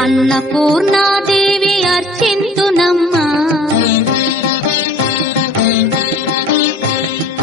అన్నపూర్ణాదేవి అర్చింతునమ్మా.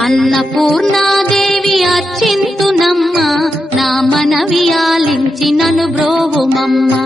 అన్నపూర్ణాదేవి అర్చింతునమ్మా. నా మనవి ఆలించి నను బ్రోవుమమ్మా.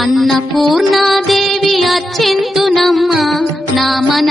అన్నపూర్ణాదేవి అర్చి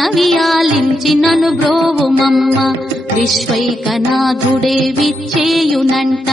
నా ఆలించి నను బ్రోవుమమ్మ విశ్వైకనాథుడే విచ్చేయునంట.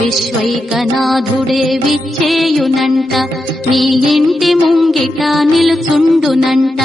విశ్వైకనాథుడే విచ్చేయునంట. నీ ఇంటి ముంగిట నిలుచుండునంట.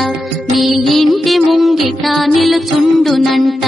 నీ ఇంటి ముంగిట నిలుచుండునంట.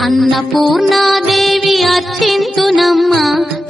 అన్నపూర్ణాదేవి అర్చింతునమ్మ.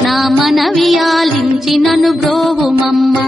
నా మనవి ఆలించి నను బ్రోవుమమ్మ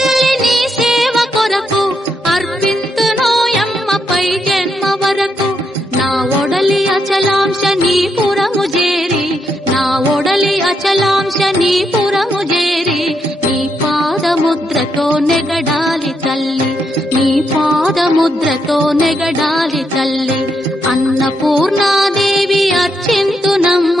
పాదముద్రతో నెగడాలి తల్లి. నీ పాదముద్రతో నెగడాలి తల్లి. అన్నపూర్ణాదేవి అర్చింతునమ్మ.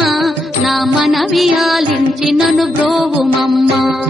నా మనవి ఆలించి నను బ్రోవుమమ్మా